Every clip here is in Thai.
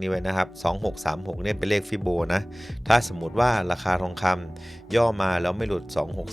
นี้ไว้นะครับ 2636 เนี่ยเป็นเลขฟิโบนะ ถ้าสมมติว่าราคาทองคำย่อมาแล้วไม่หลุด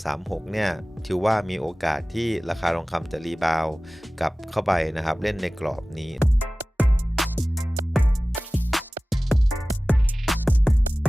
2636 เนี่ย ถือว่ามีโอกาสที่ราคาทองคำจะรีบาวกลับเข้าไปนะครับ เล่นในกรอบนี้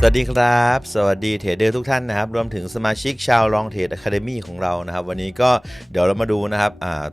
สวัสดีครับ สวัสดีเทรดเดอร์ทุกท่านนะครับ รวมถึงสมาชิกชาวลองเทรดอะคาเดมี่ของเรานะครับ วันนี้ก็เดี๋ยวเรามาดูนะครับ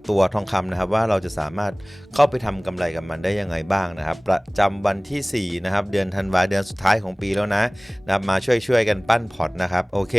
ตัวทองคำนะครับว่าเราจะสามารถเข้าไปทำกำไรกับมันได้ยังไงบ้างนะครับ ประจำวันที่4นะครับเดือนธันวาเดือนสุดท้ายของปีแล้วนะนะครับมาช่วยช่วยๆกันปั้นพอร์ตนะครับโอเค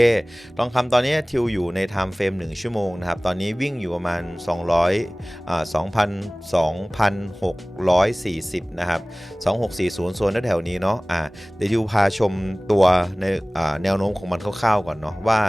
ทองคำตอนนี้ทิวอยู่ในไทม์เฟรม1 ชั่วโมงนะครับตอนนี้วิ่งอยู่ประมาณ 200อ่า2,000 2,640 นะครับ 2640 โซนแถวนี้เนาะอ่าเดี๋ยวทิวพาชมตัวในแนวโน้มของมันคร่าวๆก่อนเนาะว่า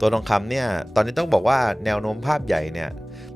ตัวทองคำเนี่ยตอนนี้ต้องบอกว่าแนวโน้มภาพใหญ่เนี่ย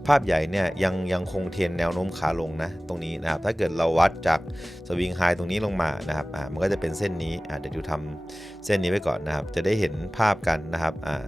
ภาพใหญ่เนี่ยยังยังคงเทรนแนวโน้มขาลงนะตรงนี้นะครับถ้าเกิดเราวัดจากสวิงไฮตรงนี้ลงมานะครับอ่ามันก็จะเป็นเส้นนี้อ่าเดี๋ยวทิวทำเส้นนี้ไว้ก่อนนะครับจะได้เห็นภาพกันนะครับอ่า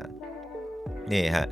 นี่ฮะ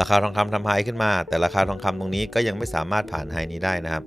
ราคาทองคำทำไฮขึ้นมา แต่ราคาทองคำตรงนี้ก็ยังไม่สามารถผ่านไฮนี้ได้นะครับ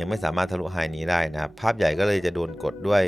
ยังไม่สามารถทะลุไฮนี้ได้นะครับ ภาพใหญ่ก็เลยจะโดนกดด้วย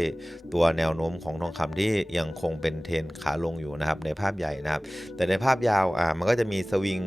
ตัวแนวโน้มของทองคำที่ยังคงเป็นเทนขาลงอยู่นะครับ ในภาพใหญ่นะครับ แต่ในภาพยาวอ่ามันก็จะมีสวิง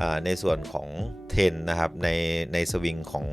อ่าในส่วนของเทนนะครับในในสวิงของ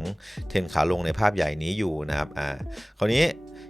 เทนขาลงในภาพใหญ่นี้อยู่นะครับอ่าคราวนี้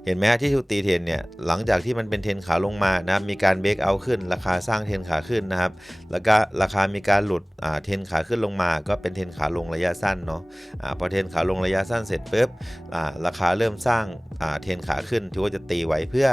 เห็นไหมฮะที่ทิวตีเทนเนี่ยหลังจากที่มันเป็นเทนขาลงมานะครับมีการเบรกเอาขึ้น ราคาสร้างเทนขาขึ้นนะครับแล้วก็ราคามีการหลุดอ่าเทนขาขึ้นลงมา ก็เป็นเทนขาลงระยะสั้นเนาะอ่าพอเทนขาลงระยะสั้นเสร็จปุ๊บอ่าราคาเริ่มสร้างอ่าเทนขาขึ้นที่ว่าจะตีไว้เพื่อ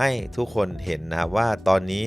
ให้ทุกคนเห็นนะครับว่าตอนนี้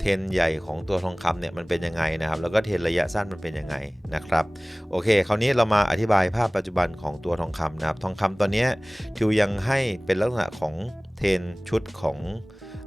เทนใหญ่ของตัวทองคำเนี่ยมันเป็นยังไงนะครับ แล้วก็เทนระยะสั้นมันเป็นยังไงนะครับโอเค คราวนี้เรามาอธิบายภาพปัจจุบันของตัวทองคำนะครับทองคำตอนเนี้ยทิวยังให้เป็นลักษณะของเทนชุดของ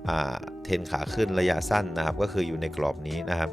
อเทนขาขึ้นระยะสั้นนะครับ ก็คืออยู่ในกรอบนี้นะครับ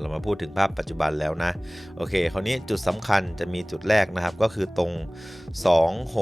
เรามาพูดถึงภาพปัจจุบันแล้วนะ โอเค คราวนี้จุดสำคัญจะมีจุดแรกนะครับ ก็คือตรง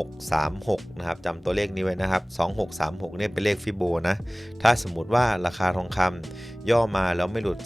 2636 นะครับจำตัวเลขนี้ไว้นะครับ 2636 เนี่ยเป็นเลขฟิโบนะ ถ้าสมมติว่าราคาทองคำย่อมาแล้วไม่หลุด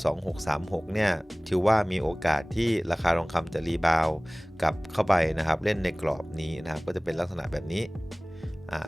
2636 เนี่ย ถือว่ามีโอกาสที่ราคาทองคำจะรีบาวกลับเข้าไปนะครับ เล่นในกรอบนี้นะครับ ก็จะเป็นลักษณะแบบนี้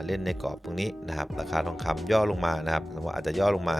เล่นในกรอบตรงนี้นะครับ ราคาทองคำย่อลงมานะครับสมมติว่าอาจจะย่อลงมา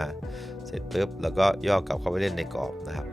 เสร็จปุ๊บแล้วก็ย่อกลับเข้าไปเล่นในกรอบนะครับ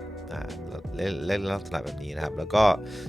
เล่นเล่นลักษณะแบบนี้นะครับ แล้วก็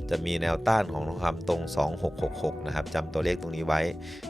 จะมีแนวต้านของทองคำตรง 2666 นะครับจำตัวเลขตรงนี้ไว้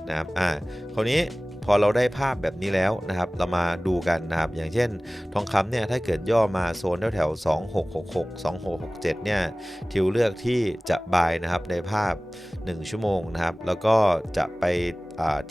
นะครับอ่าคราวนี้ พอเราได้ภาพแบบนี้แล้วนะครับ เรามาดูกันนะครับ อย่างเช่น ทองคำเนี่ยถ้าเกิดย่อมาโซนแถวแถวๆ2666 2667 เนี่ย ทิวเลือกที่จะบายนะครับในภาพ 1 ชั่วโมงนะครับ แล้วก็จะไป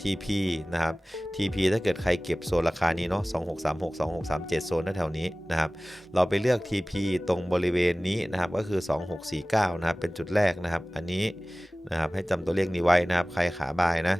TP นะครับ TP ถ้าเกิดใครเก็บโซนราคานี้เนาะ2636 2637 โซนแถวนี้นะครับ เราไปเลือก TP ตรงบริเวณนี้นะครับ ก็คือ 2649 นะครับ เป็นจุดแรกนะครับ อันนี้ นะครับให้จำตัวเลขนี้ไว้นะครับ ใครขาบายนะ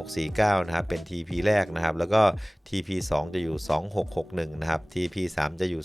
2649นะครับเป็น TP แรกนะครับ แล้วก็ TP 2 จะอยู่ 2661นะครับ TP 3 จะอยู่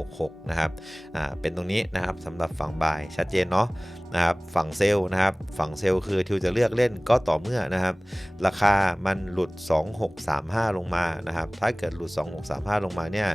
2666นะครับอ่าเป็นตรงนี้นะครับสำหรับฝั่งบายชัดเจนเนาะนะครับฝั่งเซลล์นะครับฝั่งเซลล์คือทิวจะเลือกเล่นก็ต่อเมื่อนะครับ ราคามันหลุด 2635 ลงมานะครับ ถ้าเกิดหลุด 2635 ลงมาเนี่ย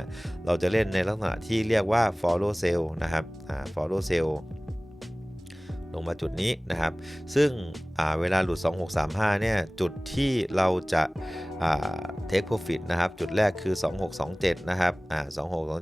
เราจะเล่นในลักษณะที่เรียกว่า follow sell นะครับอ่า follow sell ลงมาจุดนี้นะครับ ซึ่งเวลาหลุด 2635เนี่ยจุดที่เราจะอ่า take profit นะครับ จุดแรกคือ 2627 นะครับอ่า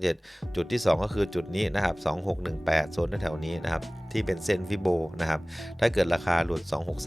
2627 จุดที่ 2 ก็คือจุดนี้นะครับ 2618 โซนแถวๆนี้นะครับ ที่เป็นเส้นฟิโบนะครับ ถ้าเกิดราคาหลุด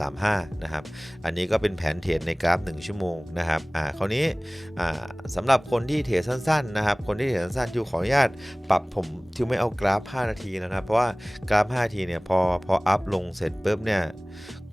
2635 นะครับ อันนี้ก็เป็นแผนเทรดในกราฟ 1 ชั่วโมงนะครับอ่าคราวนี้อ่าสำหรับคนที่เทรดสั้นๆนะครับ คนที่เทรดสั้นๆทิวขออนุญาตปรับผมทิวไม่เอากราฟ 5 นาทีนะครับ เพราะว่ากราฟ 5 นาทีเนี่ยพอพออัพลงเสร็จปุ๊บเนี่ย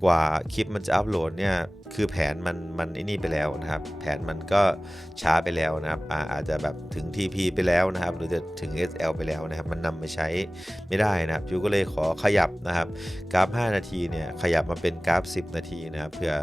กว่าคลิปมันจะอัพโหลดเนี่ยคือแผนมันมันไอ้นี่ไปแล้วนะครับ แผนมันก็ช้าไปแล้วนะครับอาอาจจะแบบถึง TP ไปแล้วนะครับ หรือจะถึง SL ไปแล้วนะครับ มันนำมาใช้ไม่ได้นะครับยูก็เลยขอขยับนะครับ กราฟ 5 นาทีเนี่ยขยับมาเป็นกราฟ 10 นาทีนะครับเพื่อ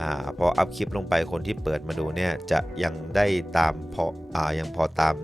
อาพออัพคลิปลงไปคนที่เปิดมาดูเนี่ยจะยังได้ตามพออายังพอตาม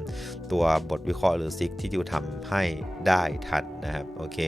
ตัวบทวิเคราะห์หรือซิกที่ยูทำให้ได้ทันนะครับโอเค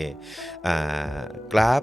อ่ากราฟ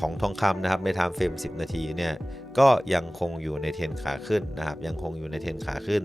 ของทองคำนะครับในไทม์เฟรม10 นาทีเนี่ยก็ยังคงอยู่ในเทรนขาขึ้นนะครับยังคงอยู่ในเทรนขาขึ้น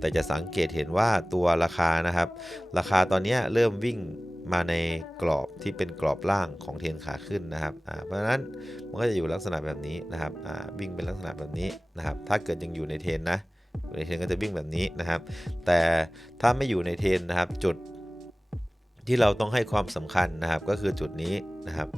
แต่จะสังเกตเห็นว่าตัวราคานะครับ ราคาตอนนี้เริ่มวิ่งมาในกรอบที่เป็นกรอบล่างของเทรนขาขึ้นนะครับ เพราะฉะนั้นมันก็จะอยู่ลักษณะแบบนี้นะครับวิ่งเป็นลักษณะแบบนี้นะครับ ถ้าเกิดยังอยู่ในเทรนนะในเทรนก็จะวิ่งแบบนี้นะครับ แต่ถ้าไม่อยู่ในเทรนนะครับจุดที่เราต้องให้ความสำคัญนะครับก็คือจุดนี้นะครับ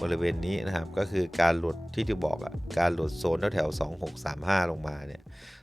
บริเวณนี้นะครับก็คือการหลุดที่ที่บอกอะการหลุดโซนแถวๆ2635 ลงมาเนี่ย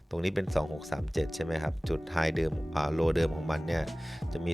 ตรงนี้เป็น 2637 ใช่ไหมครับ จุดไฮเดิมอ่าโลเดิมของมันเนี่ยจะมี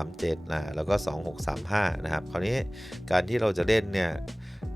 2637นะแล้วก็ 2635 นะครับ คราวนี้การที่เราจะเล่นเนี่ย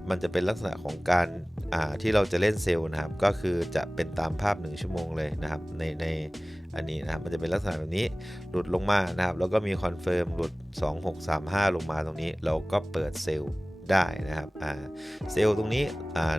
มันจะเป็นลักษณะของการอ่าที่เราจะเล่นเซลล์นะครับ ก็คือจะเป็นตามภาพ 1 ชั่วโมงเลยนะครับ ในในอันนี้นะครับมันจะเป็นลักษณะแบบนี้หลุดลงมานะครับ แล้วก็มีคอนเฟิร์มหลุด 2635 ลงมาตรงนี้ เราก็เปิดเซลล์ ได้นะครับเซลล์ตรงนี้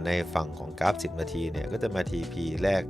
ในฝั่งของกราฟ 10 นาทีเนี่ยก็จะมา TP แรก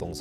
ตรง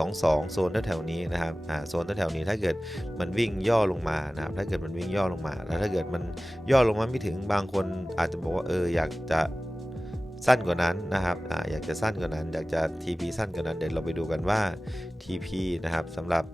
2622 โซนแถวๆนี้นะครับโซนแถวๆนี้ถ้าเกิดมันวิ่งย่อลงมานะครับถ้าเกิดมันวิ่งย่อลงมา แล้วถ้าเกิดมันย่อลงมาไม่ถึงบางคนอาจจะบอกว่าเอออยากจะสั้นกว่านั้นนะครับออยากจะสั้นกว่านั้น อยากจะ TP สั้นกว่านั้น เดี๋ยวเราไปดูกันว่า TP นะครับสำหรับ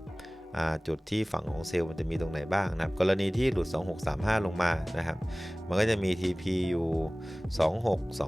จุดที่ฝั่งของเซลล์มันจะมีตรงไหนบ้างนะครับกรณีที่หลุด 2635 ลงมานะครับ มันก็จะมี TP อยู่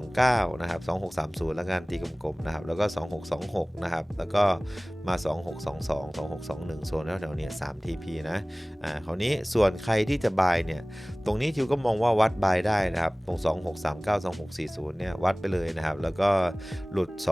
2629 นะครับ 2630 แล้วกันตีกลมๆนะครับ แล้วก็ 2626 นะครับ แล้วก็ มา 2622 2621 โซนแถวๆเนี้3 TP นะอ่าคราวนี้ส่วนใครที่จะบายเนี่ยตรงนี้ทิวก็มองว่าวัดบายได้นะครับตรง 2639 2640 เนี่ยวัดไปเลยนะครับ แล้วก็หลุด 2637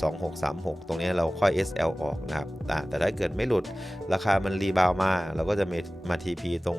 2636 ตรงนี้เราค่อย SL ออกนะครับอ่าแต่ถ้าเกิดไม่หลุดราคามันรีบาวมาเราก็จะมีมา TP ตรง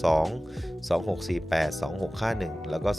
2662 2648 2651 แล้วก็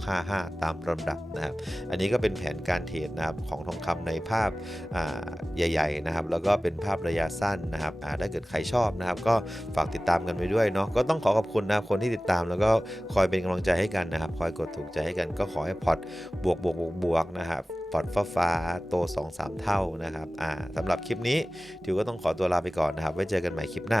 2655 ตามลำดับนะครับ อันนี้ก็เป็นแผนการเทรดนะครับของทองคำในภาพอ่าใหญ่ๆนะครับแล้วก็เป็นภาพระยะสั้นนะครับถ้าเกิดใครชอบนะครับ ก็ฝากติดตามกันไปด้วยเนาะก็ต้องขอขอบคุณนะครับคนที่ติดตามแล้วก็คอยเป็นกำลังใจให้กันนะครับ คอยกดถูกใจให้กันก็ขอให้พอร์ตบวกบวกบวกบวกนะครับพอร์ตฟ้าฟ้าโต 2-3 เท่านะครับอ่าสำหรับคลิปนี้ทิวก็ต้องขอตัวลาไปก่อนนะครับไว้เจอกันใหม่คลิปหน้า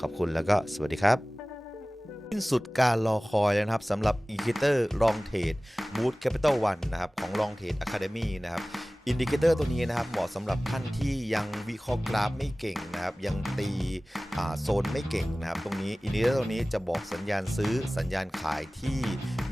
ขอบคุณแล้วก็สวัสดีครับสิ้นสุดการรอคอยแล้วนะครับสำหรับ i n d i c a t o r Long Trade Mood Capital One นะครับของ Long Trade Academy นะครับ อินดิเคเตอร์ตัวนี้นะครับเหมาะสำหรับท่านที่ยังวิเคราะห์กราฟไม่เก่งนะครับ ยังตีโซนไม่เก่งนะครับ ตรงนี้อินดิเคเตอร์ตัวนี้จะบอกสัญญาณซื้อสัญญาณขายที่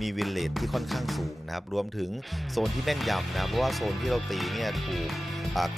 มีวินเลทที่ค่อนข้างสูงนะครับ รวมถึงโซนที่แม่นยำนะเพราะว่าโซนที่เราตีเนี่ยถูก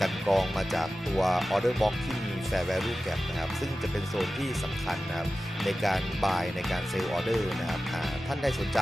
กันกรองมาจากตัว Order Box ที่มี Fair Value Gap นะครับ ซึ่งจะเป็นโซนที่สำคัญนะครับในการบายในการเซลล์ออเดอร์นะครับท่านใดสนใจ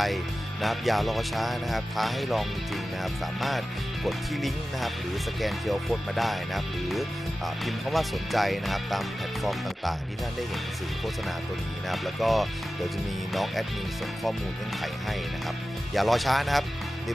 นะครับอย่ารอช้านะครับท้าให้ลองจริงๆนะครับ สามารถกดที่ลิงก์นะครับหรือสแกนเคียร์โค้ดมาได้นะครับ หรืออพิมพ์คำว่าสนใจนะครับ ตามแพลตฟอร์มต่างๆ ที่ท่านได้เห็นสื่อโฆษณาตัวนี้นะครับ แล้วก็เดี๋ยวจะมีน้องแอดมินส่งข้อมูลเงื่อนไขให้นะครับ อย่ารอช้านะครับ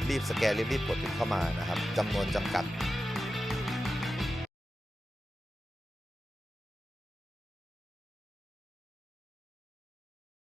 รีบๆสแกนรีบๆกดเข้ามานะครับจำนวนจำกัด